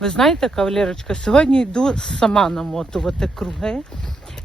Ви знаєте, кавалерочка, сьогодні йду сама намотувати круги.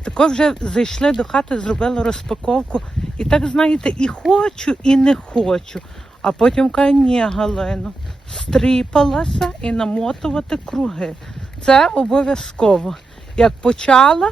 Тако вже зайшли до хати, зробила розпаковку. І так, знаєте, і хочу, і не хочу. А потім каже, ні, Галино, стріпалася і намотувати круги. Це обов'язково. Як почала,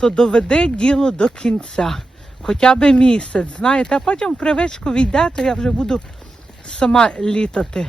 то доведи діло до кінця. Хоча б місяць, знаєте, а потім привичку війде, то я вже буду сама літати,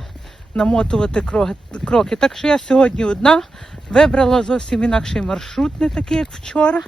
намотувати кроки. Так що я сьогодні одна вибрала зовсім інакший маршрут, не такий, як вчора.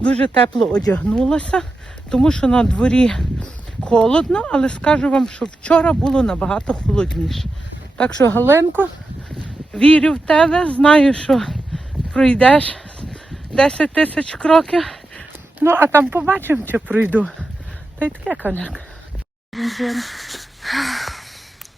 Дуже тепло одягнулася, тому що на дворі холодно, але скажу вам, що вчора було набагато холодніше. Так що, Галенко, вірю в тебе, знаю, що пройдеш 10 тисяч кроків. Ну, а там побачимо, чи пройду. Та й таке каляк.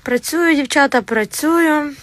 Працюю, дівчата, працюю.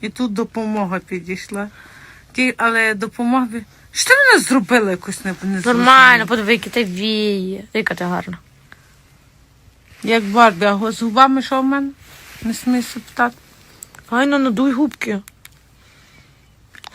І тут допомога підійшла. Ті, але допомога. Що мене зробила якось не, не Нормально, подиви, які ти віє. Яка ти гарна. Як Барбі, а з губами що в мене? Не смійся питати. Гайно надуй губки.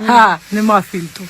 Ха, нема фільтру.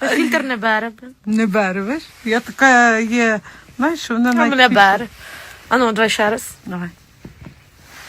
Фільтр не бере. Не бере, виш? Я така є, знаєш, вона навіть мене бере. А ну, давай ще раз. Давай.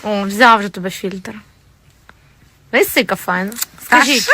О, взяв вже тебе фільтр. Весь яка файна. Та Скажіть?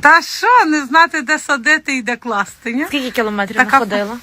Та що, не знати, де садити і де класти, ні? скільки кілометрів Така находила?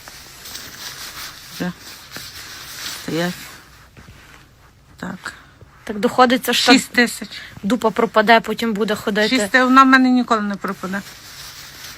Стоять. Так. Так доходиться, що Шість тисяч. дупа пропаде, потім буде ходити. Шість, вона в мене ніколи не пропаде.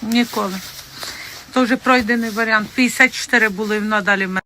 Ніколи. То вже пройдений варіант. 54 були, і вона далі в мене.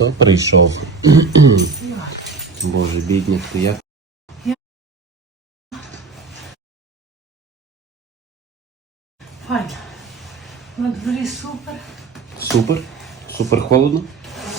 Хто прийшов? Боже, бідник, ти як? Файно. На дворі супер. Супер? Супер холодно?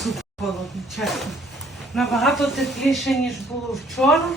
Супер холодно, чесно. Набагато тепліше, ніж було вчора.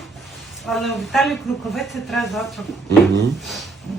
Але у Віталій рукавиці треба завтра. Угу.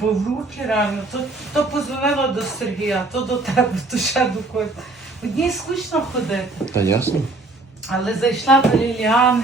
Бо в руки реально. То, то позвонила до Сергія, то до тебе, то ще до когось. Одній скучно ходити. Та ясно? Але зайшла до Ліліани,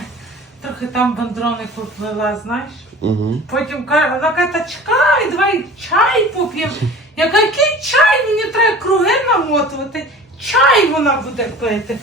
трохи там бандрони поплила, знаєш. Угу. Потім каже, вона каже, та чекай, давай чай поп'ємо. Я кажу, який чай? Мені треба круги намотувати. Чай вона буде пити.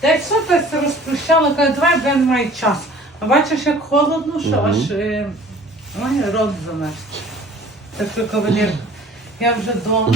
Та й все це розпрощала, каже, давай, бо я не маю часу. А бачиш, як холодно, що аж е, ой, рот замерз. Так що, кавалерка, я вже вдома.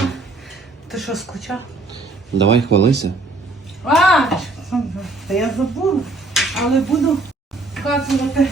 Ти що, скучав? Давай хвалися. А, та я забула, але буду вказувати.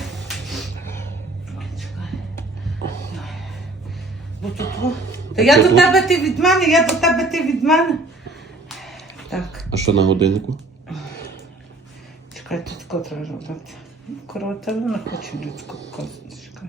Та я до тебе, ти від мене, я до тебе, ти від мене. Так, А що на годиннику? чекай, тут котра робити. Корова тебе не хочу людську косточка.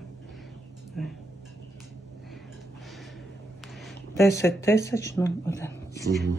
Десять тисяч, ну, один. Угу.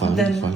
Файн,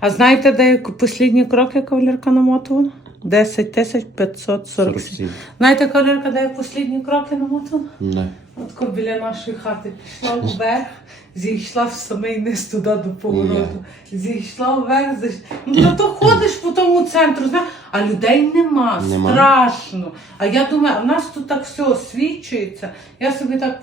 А знаєте, де останні кроки кавалерка намотувала? 10 тисяч 547. Знаєте, кавалерка, де останні кроки намотувала? Не. От біля нашої хати пішла вверх, зійшла в самий низ туди до повороту. Зійшла вверх, зайш... ну то, то ходиш по тому центру, знаєш, а людей нема, Нема. страшно. А я думаю, а в нас тут так все освічується. Я собі так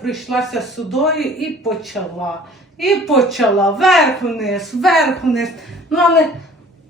прийшлася сюдою і почала. І почала вверх вниз, вверх вниз. Ну але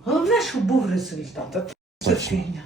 головне, щоб був результат. Це фігня.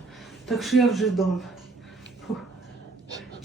Так що я вже вдома.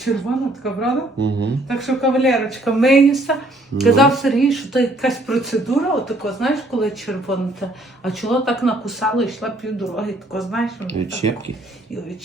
Червона така, правда? Угу. Так що, кавалерочка, миюся. Казав Сергій, що то якась процедура, отако, знаєш, коли червона, та- а чоло так накусало, йшла півдороги, тако, знаєш, воно Від так- щепки? І від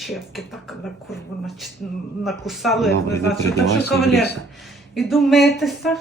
так на курву нач- накусало, як Добре, не знаю. що. Так що, кавалерка, грійся. іду митися,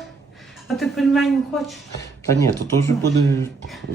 а ти пельменів хочеш? Та ні, то теж буде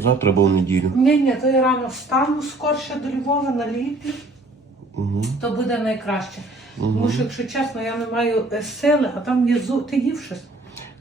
завтра або в неділю. Ні, ні, то я рано встану скорше до Львова на ліплі, Угу. то буде найкраще. Угу. Тому що, якщо чесно, я не маю е, сили, а там є зу... Ти їв щось?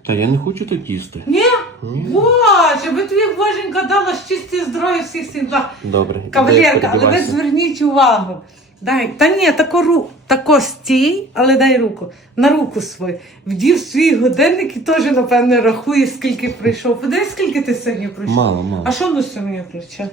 Та я не хочу так їсти. Ні? Ні. Боже, би тобі боженька дала щасті здоров'я всіх благ. Добре. Кавалерка, але ви зверніть увагу. Дай, та ні, тако, ру, тако стій, але дай руку. На руку свою. Вдів свій годинник і теж, напевне, рахує, скільки прийшов. Подивись, скільки ти сьогодні пройшов. Мало, мало. А що ну сьогодні включив?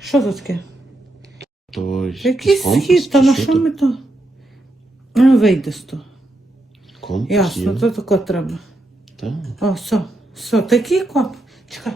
Що тут таке? То Який компас схід, та на що ми то? Ну, вийде з того. Компас Ясно, є. то тако треба. Так. О, все, все, такий компас. Чекай,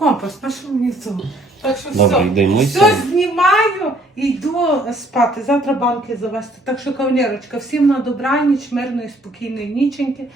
компас, на що мені цього? Так що Добре, все, йди мийся. все знімаю і йду спати. Завтра банки завести. Так що, кавалерочка, всім на добраніч, мирної, спокійної ніченьки.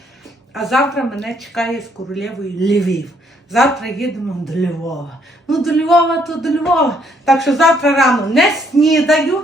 А завтра мене чекає з королевою Львів. Завтра їдемо до Львова. Ну, до Львова, то до Львова. Так що завтра рано не снідаю,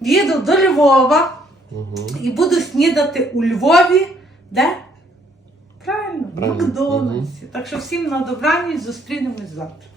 їду до Львова. Угу. І буду снідати у Львові, де? Правильно, в Правильно, Макдональдсі. Так що всім на добраніч зустрінемось завтра.